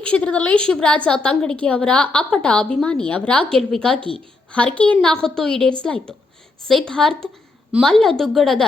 ಕ್ಷೇತ್ರದಲ್ಲಿ ಶಿವರಾಜ ತಂಗಡಿಗೆ ಅವರ ಅಪ್ಪಟ ಅಭಿಮಾನಿ ಅವರ ಗೆಲುವಿಗಾಗಿ ಹರಕೆಯನ್ನ ಹೊತ್ತು ಈಡೇರಿಸಲಾಯಿತು. ಸಿದ್ಧಾರ್ಥ್ ಮಲ್ಲದುಗ್ಗಡದ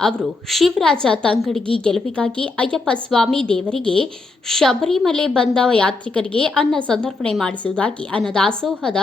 ಅವರು ಶಿವರಾಜ ತಂಗಡಿಗಿ ಗೆಲುವಿಗಾಗಿ ಅಯ್ಯಪ್ಪ ಸ್ವಾಮಿ ದೇವರಿಗೆ ಶಬರಿಮಲೆ ಬಂದ ಯಾತ್ರಿಕರಿಗೆ ಅನ್ನ ಸಂದರ್ಪಣೆ ಮಾಡಿಸುವುದಾಗಿ ಅನ್ನದಾಸೋಹದ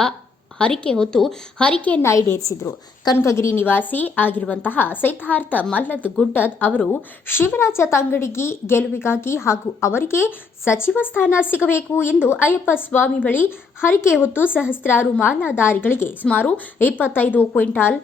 ಹರಿಕೆ ಹೊತ್ತು ಹರಿಕೆಯನ್ನ ಈಡೇರಿಸಿದ್ರು. ಕನಕಗಿರಿ ನಿವಾಸಿ ಆಗಿರುವಂತಹ ಸಿದ್ಧಾರ್ಥ ಮಲ್ಲದ್ ಗುಡ್ಡದ್ ಅವರು ಶಿವರಾಜ ತಂಗಡಿಗಿ ಗೆಲುವಿಗಾಗಿ ಹಾಗೂ ಅವರಿಗೆ ಸಚಿವ ಸ್ಥಾನ ಸಿಗಬೇಕು ಎಂದು ಅಯ್ಯಪ್ಪ ಸ್ವಾಮಿ ಬಳಿ ಹರಿಕೆ ಹೊತ್ತು ಸಹಸ್ರಾರು ಮಾಲಾಧಾರಿಗಳಿಗೆ ಸುಮಾರು ಇಪ್ಪತ್ತೈದು ಕ್ವಿಂಟಾಲ್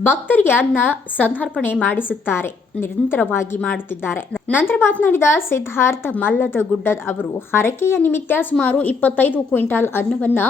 ಭಕ್ತರಿಗೆ ಅನ್ನ ಸಂತರ್ಪಣೆ ಮಾಡಿಸುತ್ತಾರೆ. ನಿರಂತರವಾಗಿ ಮಾಡುತ್ತಿದ್ದಾರೆ. ನಂತರ ಮಾತನಾಡಿದ ಸಿದ್ಧಾರ್ಥ ಮಲ್ಲದ ಗುಡ್ಡದ್ ಅವರು, ಹರಕೆಯ ನಿಮಿತ್ತ ಸುಮಾರು ಇಪ್ಪತ್ತೈದು ಕ್ವಿಂಟಾಲ್ ಅನ್ನವನ್ನ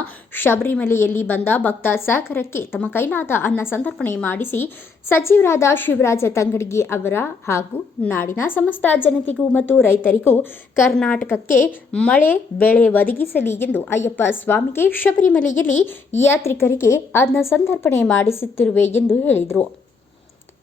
ಶಬರಿಮಲೆಯಲ್ಲಿ ಬಂದ ಭಕ್ತ ಸಹಕಾರಕ್ಕೆ ತಮ್ಮ ಕೈಲಾದ ಅನ್ನ ಸಂತರ್ಪಣೆ ಮಾಡಿಸಿ, ಸಚಿವರಾದ ಶಿವರಾಜ ತಂಗಡಗಿ ಅವರ ಹಾಗೂ ನಾಡಿನ ಸಮಸ್ತ ಜನತೆಗೂ ಮತ್ತು ರೈತರಿಗೂ ಕರ್ನಾಟಕಕ್ಕೆ ಮಳೆ ಬೆಳೆ ಒದಗಿಸಲಿ ಎಂದು ಅಯ್ಯಪ್ಪ ಸ್ವಾಮಿಗೆ ಶಬರಿಮಲೆಯಲ್ಲಿ ಯಾತ್ರಿಕರಿಗೆ ಅನ್ನ ಸಂತರ್ಪಣೆ ಮಾಡಿಸುತ್ತಿರುವೆ ಎಂದು ಹೇಳಿದರು.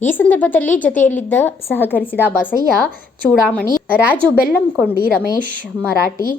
ಈ ಸಂದರ್ಭದಲ್ಲಿ ಜೊತೆಯಲ್ಲಿದ್ದ ಸಹಕರಿಸಿದ ಬಸಯ್ಯ, ಚೂಡಾಮಣಿ, ರಾಜು ಬೆಲ್ಲಂಕೊಂಡಿ, ರಮೇಶ್ ಮರಾಠಿ,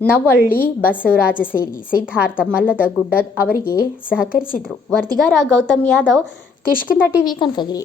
ನವಳ್ಳಿ, ಬಸವರಾಜ ಸೇರಿ ಸಿದ್ಧಾರ್ಥ ಮಲ್ಲದ ಗುಡ್ಡದ್ ಅವರಿಗೆ ಸಹಕರಿಸಿದರು. ವರದಿಗಾರ ಗೌತಮ್ ಯಾದವ್ ಕಿಷ್ಕಿಂದ ಟಿವಿ ಕನಕಗಿರಿ.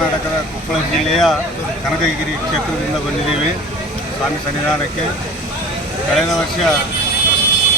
ಕರ್ನಾಟಕದ ಕೊಪ್ಪಳ ಜಿಲ್ಲೆಯ ಕನಕಗಿರಿ ಕ್ಷೇತ್ರದಿಂದ ಬಂದಿದ್ದೀವಿ. ಸ್ವಾಮಿ ಸನ್ನಿಧಾನಕ್ಕೆ. ಕಳೆದ ವರ್ಷ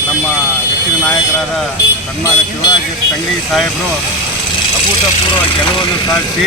ನಮ್ಮ ಹೆಚ್ಚಿನ ನಾಯಕರಾದ ಸನ್ಮಾನ ಶಿವರಾಜ್ ತಂಗಡಿ ಸಾಹೇಬರು ಅಭೂತಪೂರ್ವ ಗೆಲುವನ್ನು ಸಾಧಿಸಿ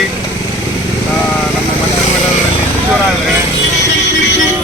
ನಮ್ಮ ಮಂತ್ರಿಮಂಡಲದಲ್ಲಿ ಸಚಿವರಾದರೆ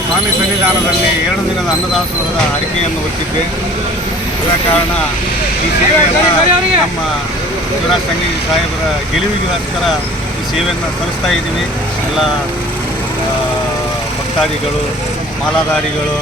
ಸ್ವಾಮಿ ಸನ್ನಿಧಾನದಲ್ಲಿ ಎರಡು ದಿನದ ಅನ್ನದಾಸೋಹದ ಅರಿಕೆಯನ್ನು ಹೊತ್ತಿದ್ದೆ. ಇದ ಕಾರಣ ಈ ಸೇವೆಯನ್ನು ನಮ್ಮ ಶಿವರಾಜ್ ಸಂಘಿ ಸಾಹೇಬರ ಗೆಲುವಿಗೋಸ್ಕರ ಈ ಸೇವೆಯನ್ನು ಸಲ್ಲಿಸ್ತಾ ಇದ್ದೀವಿ. ಎಲ್ಲ ಭಕ್ತಾದಿಗಳು, ಮಾಲಾಧಾರಿಗಳು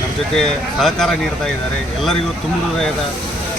ನಮ್ಮ ಜೊತೆ ಸಹಕಾರ ನೀಡ್ತಾ ಇದ್ದಾರೆ. ಎಲ್ಲರಿಗೂ ತುಂಬ ಹೃದಯದ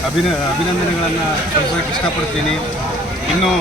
ಅಭಿನ, ಅಭಿನಂದನೆಗಳನ್ನು ಸಲ್ಲಿಸೋಕ್ಕೆ ಇಷ್ಟಪಡ್ತೀನಿ. ಇನ್ನು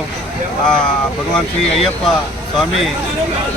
ಭಗವಾನ್ ಶ್ರೀ ಅಯ್ಯಪ್ಪ ಸ್ವಾಮಿ,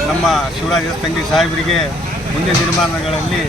ನಮ್ಮ ಶಿವರಾಜ ತಂಗಿ ಸಾಹೇಬರಿಗೆ ಮುಂದಿನ ದಿನಮಾನಗಳಲ್ಲಿ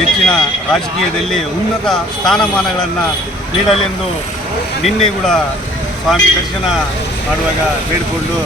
ಹೆಚ್ಚಿನ ರಾಜಕೀಯದಲ್ಲಿ ಉನ್ನತ ಸ್ಥಾನಮಾನಗಳನ್ನು ನೀಡಲೆಂದು ನಿನ್ನೆ ಕೂಡ ಸ್ವಾಮಿ ದರ್ಶನ ಮಾಡುವಾಗ ಬೇಡಿಕೊಂಡು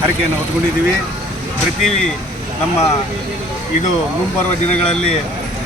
ಹರಕೆಯನ್ನು ಹೊತ್ಕೊಂಡಿದ್ದೀವಿ ಪ್ರತಿ ನಮ್ಮ ಇದು ಮುಂಬರುವ ದಿನಗಳಲ್ಲಿ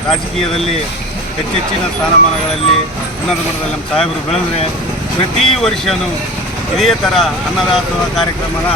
ರಾಜಕೀಯದಲ್ಲಿ ಹೆಚ್ಚೆಚ್ಚಿನ ಸ್ಥಾನಮಾನಗಳಲ್ಲಿ ಉನ್ನತ ಮಟ್ಟದಲ್ಲಿ ನಮ್ಮ ಸಾಹೇಬರು ಬೆಳೆದರೆ ಪ್ರತಿ ವರ್ಷವೂ ಇದೇ ಥರ ಅನ್ನದಾಸೋಹ ಕಾರ್ಯಕ್ರಮನ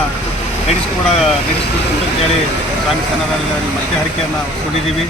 ನಡೆಸ್ಕೊಡ ನಡೆಸ್ಕೊಡ್ತು ಅಂತೇಳಿ ಸ್ವಾಮಿ ಸನ್ನದಲ್ಲಿ ಮತ್ತೆ ಹರಿಕೆಯನ್ನು ಕೊಟ್ಟಿದ್ದೀವಿ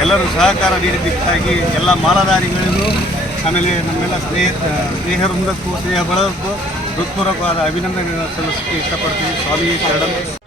ಎಲ್ಲರೂ ಸಹಕಾರ ನೀಡಿದ್ದಕ್ಕಾಗಿ ಎಲ್ಲ ಮಾಲಾಧಾರಿಗಳಿಗೂ ಆಮೇಲೆ ನಮ್ಮೆಲ್ಲ ಸ್ನೇಹ ಸ್ನೇಹ ವೃಂದಕ್ಕೂ ಸ್ನೇಹ ಬಳಗಕ್ಕೂ ಹೃತ್ಪೂರ್ವಕವಾದ ಸಲ್ಲಿಸಕ್ಕೆ ಇಷ್ಟಪಡ್ತೀವಿ. ಸ್ವಾಮಿ ಶರಣಂ.